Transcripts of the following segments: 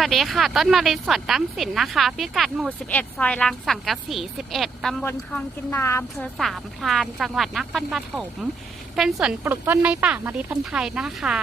วัสดีค่ะ ต้นมะลิสวนตั้งสินนะคะ พิกัดหมู่ 11 ซอยลังสังกะสี 11 ตำบลคลองกินนาอำเภอสามพราน จังหวัดนครปฐม เป็นสวนปลูกต้นไม้ป่ามะลิพันธุ์ไทยนะคะ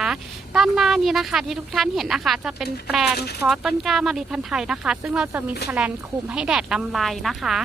ด้านหน้านี้นะคะ ที่ทุกท่านเห็นนะคะ จะเป็นแปลงเพาะต้นกล้ามะลิพันธุ์ไทยนะคะ ซึ่งเราจะมีแสลนคลุมให้แดดลำไรนะคะ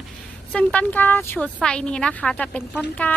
ซึ่งต้นกล้าชุดไซนี้นะคะ จะเป็นต้นกล้า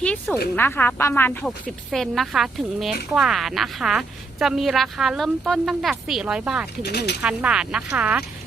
ที่สูงนะคะประมาณ 60 เซนนะคะ ถึงเมตรกว่านะคะ จะมีราคาเริ่มต้นตั้งแต่ 400 บาทถึง 1,000 บาทนะคะ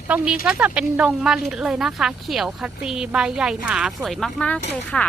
ตรงนี้ก็จะเป็นดงมะลิเลยนะคะ เขียวขจีใบใหญ่หนาสวยมากๆเลยค่ะ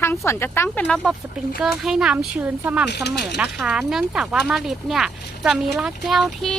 ทางสวนจะตั้งเป็นระบบสปริงเกอร์ให้น้ำชื้นสม่ำเสมอนะคะ เนื่องจากว่ามะลิเนี่ยจะมีรากแก้วที่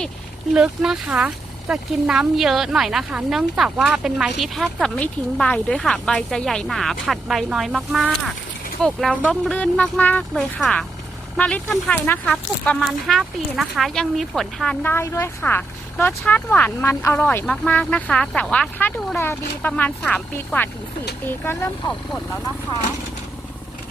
ลึกนะคะ จะกินน้ำเยอะหน่อยนะคะ เนื่องจากว่าเป็นไม้ที่แทบจะไม่ทิ้งใบด้วยค่ะ ใบจะใหญ่หนาผัดใบน้อยมากๆปลูกแล้วร่มรื่นมากๆเลยค่ะมะลิพันธุ์ไทยนะคะปลูกประมาณ 5 ปีนะคะ ยังมีผลทานได้ด้วยค่ะ รสชาติหวานมันอร่อยมากๆนะคะ แต่ว่าถ้าดูแลดีประมาณ 3 ปีกว่าถึง 4 ปีก็เริ่มออกผลแล้วนะคะ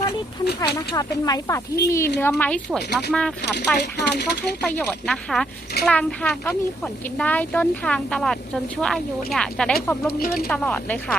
มะลิพันไทยนะคะ เป็นไม้ป่าที่มีเนื้อไม้สวยมากๆค่ะปลายทางก็ให้ประโยชน์นะคะ กลางทางก็มีผลกินได้ต้นทางตลอดจนชั่วอายุเนี่ยจะได้ความร่มรื่นตลอดเลยค่ะ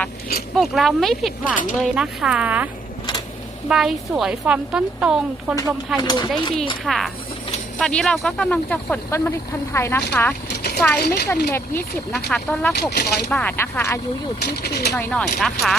ปลูกแล้วไม่ผิดหวังเลยนะคะ ใบสวยฟอร์มต้นตรงทนลมพายุได้ดีค่ะ ตอนนี้เราก็กำลังจะขนต้นมะลิพันไทยนะคะไซส์ไม่เกินเมตรยี่สิบนะคะ ต้นละ600บาทนะคะ อายุอยู่ที่ปีหน่อยๆนะคะ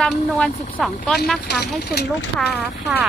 จำนวน 12 ต้นนะคะ ให้คุณลูกค้าค่ะ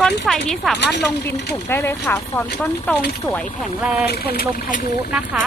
ต้นไทรนี้สามารถลงดินปลูกได้เลยค่ะ ฟอร์มต้นตรงสวยแข็งแรงทนลมพายุนะคะ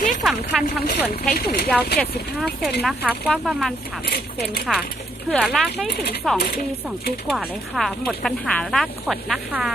ที่สำคัญทั้งสวนใช้ถุงยาว 75 เซนนะคะ กว้างประมาณ 30 เซนค่ะเผื่อรากได้ถึง 2 ปี 2 ปีกว่าเลยค่ะ หมดปัญหารากขดนะคะ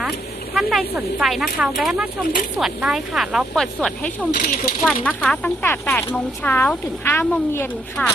ท่านใดสนใจนะคะ แวะมาชมที่สวนได้ค่ะ เราเปิดสวนให้ชมฟรีทุกวันนะคะ ตั้งแต่ 8 โมงเช้าถึง 5 โมงเย็นค่ะ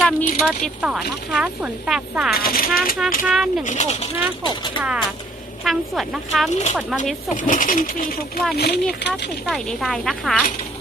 จะมีเบอร์ติดต่อนะคะ 0835551656 ค่ะ ทางสวนนะคะมีผลมะลิสุกให้กินฟรีทุกวันไม่มีค่าใช้จ่ายใด ๆนะคะ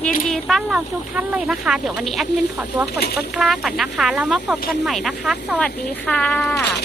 ยินดีต้อนรับทุกท่านเลยนะคะ เดี๋ยววันนี้แอดมินขอตัวขนต้นกล้าก่อนนะคะ แล้วมาพบกันใหม่นะคะ สวัสดีค่ะ